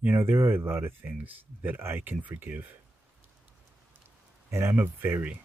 You know, there are a lot of things that I can forgive. And I'm a very,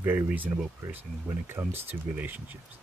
very reasonable person when it comes to relationships.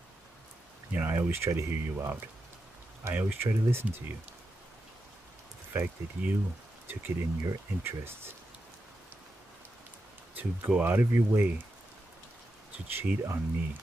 You know, I always try to hear you out. I always try to listen to you. The fact that you took it in your interests to go out of your way to cheat on me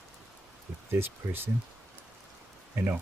with this person, I know.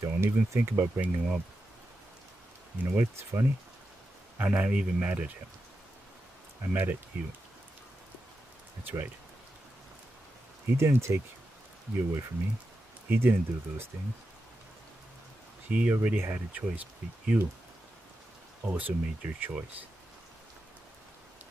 Don't even think about bringing him up. You know what's funny? I'm not even mad at him. I'm mad at you. That's right. He didn't take you away from me. He didn't do those things. He already had a choice, but you also made your choice.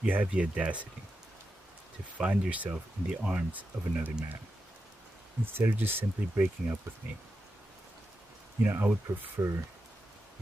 You have the audacity to find yourself in the arms of another man instead of just simply breaking up with me. You know, I would prefer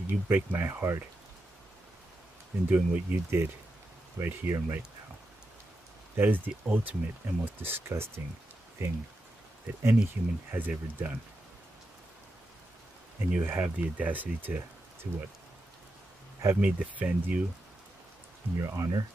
you break my heart than doing what you did right here and right now. That is the ultimate and most disgusting thing that any human has ever done. And you have the audacity to, to what? Have me defend you in your honor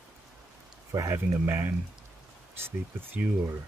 for having a man sleep with you or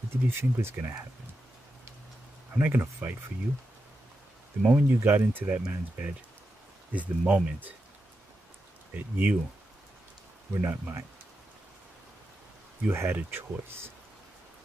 what did you think was gonna happen? I'm not gonna fight for you. The moment you got into that man's bed is the moment that you were not mine. You had a choice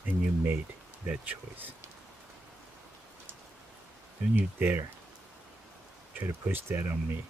and you made that choice. Don't you dare try to push that on me.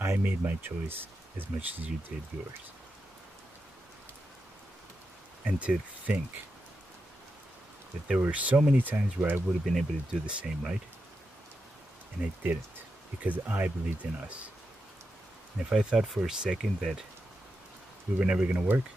I made my choice as much as you did yours. And to think that there were so many times where I would have been able to do the same, right? And I didn't because I believed in us. And if I thought for a second that we were never going to work,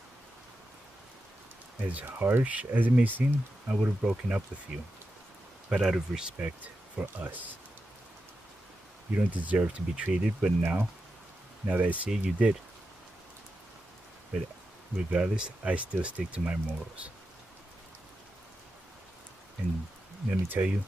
as harsh as it may seem, I would have broken up with you, but out of respect for us. You don't deserve to be treated, but now, now that I see it, you did. But regardless, I still stick to my morals. And let me tell you,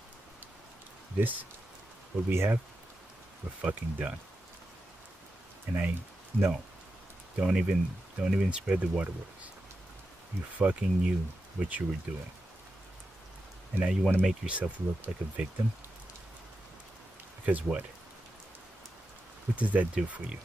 this, what we have, we're fucking done. And I, no, don't even, don't even spread the waterworks. You fucking knew what you were doing. And now you want to make yourself look like a victim? Because what? What does that do for you?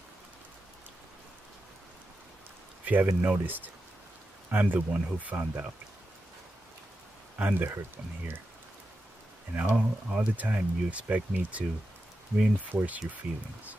If you haven't noticed, I'm the one who found out. I'm the hurt one here. And all, all the time you expect me to reinforce your feelings.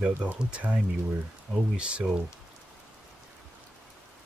The, the whole time you were always so,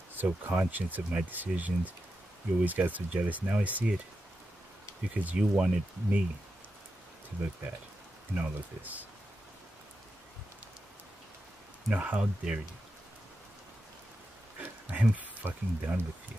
so conscious of my decisions. You always got so jealous. Now I see it. Because you wanted me to look bad in all of this. Now how dare you? I am fucking done with you.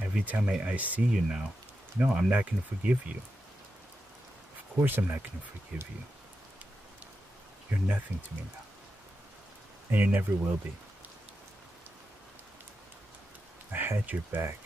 Every time I, I see you now, no, I'm not going to forgive you. Of course, I'm not going to forgive you. You're nothing to me now. And you never will be. I had your back.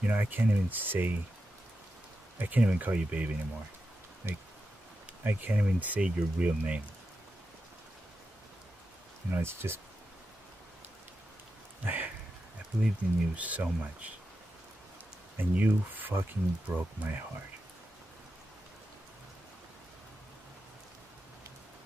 You know, I can't even say, I can't even call you baby anymore. Like, I can't even say your real name. You know, it's just, I, believed in you so much. And you fucking broke my heart.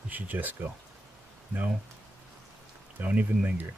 You should just go. No, don't even linger.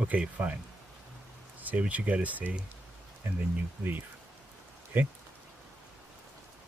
Okay, fine. Say what you gotta say, and then you leave. Okay?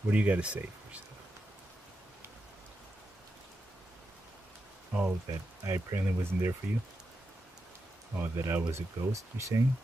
What do you gotta say for yourself? Oh, that I apparently wasn't there for you? Oh, that I was a ghost, you're saying?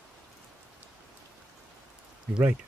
You're right.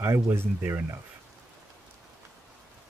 I wasn't there enough.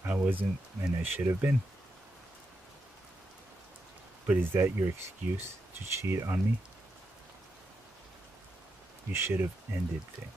I wasn't, and I should have been. But is that your excuse to cheat on me? You should have ended things.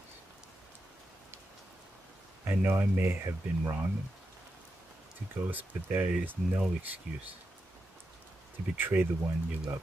I know I may have been wrong to Ghost, but there is no excuse to betray the one you love.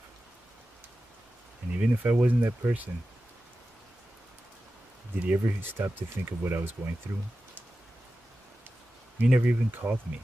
And even if I wasn't that person, did you ever stop to think of what I was going through? You never even called me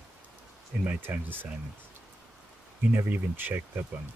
in my times of silence. You never even checked up on me.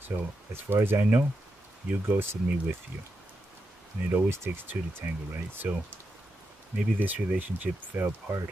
So, as far as I know, you ghosted me with you. And it always takes two to tango, right? So, maybe this relationship fell apart.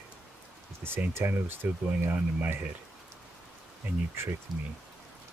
At the same time, it was still going on in my head. And you tricked me.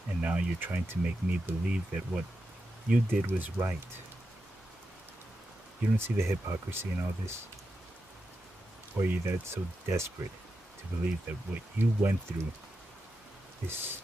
And now you're trying to make me believe that what you did was right. You don't see the hypocrisy in all this? Or are you that so desperate to believe that what you went through is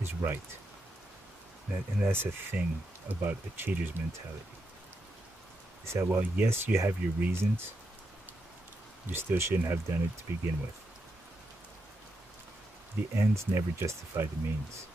is right? That, and that's a thing about a cheater's mentality. Is that while yes you have your reasons, you still shouldn't have done it to begin with. The ends never justify the means.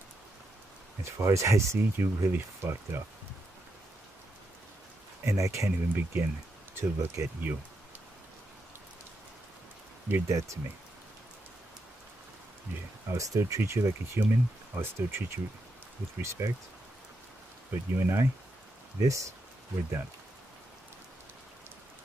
As far as I see, you really fucked up. And I can't even begin to look at you. You're dead to me. Yeah, I'll still treat you like a human. I'll still treat you with respect. But you and I, this, we're done.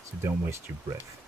So don't waste your breath.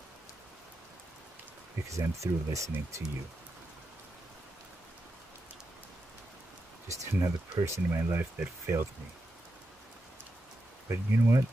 Because I'm through listening to you. Just another person in my life that failed me. But you know what?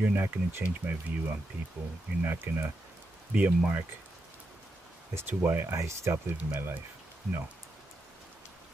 You're not going to change my view on people. You're not going to be a mark as to why I stopped living my life. No.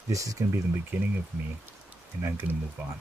This is going to be the beginning of me, and I'm going to move on.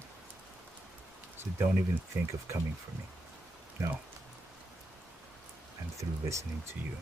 So don't even think of coming for me. No. I'm through listening to you.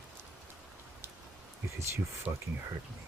Because you fucking hurt me.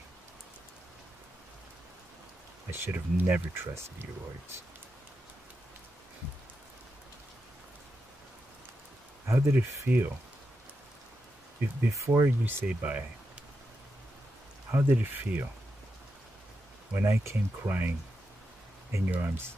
I should have never trusted your words. How did it feel? Be- before you say bye, how did it feel when I came crying in your arms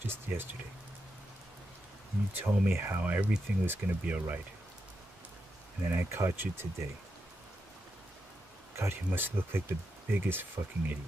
just yesterday? You told me how everything was going to be alright. And then I caught you today. God, you must look like the biggest fucking idiot.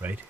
Right?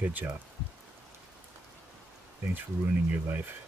Good job. Thanks for ruining your life.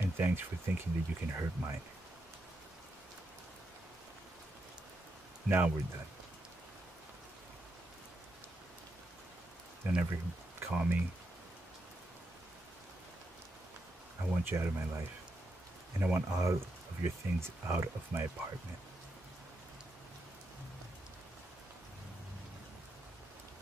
And thanks for thinking that you can hurt mine. Now we're done. Don't ever call me. I want you out of my life. And I want all of your things out of my apartment.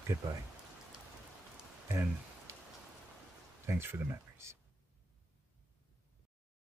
Goodbye. And thanks for the memories.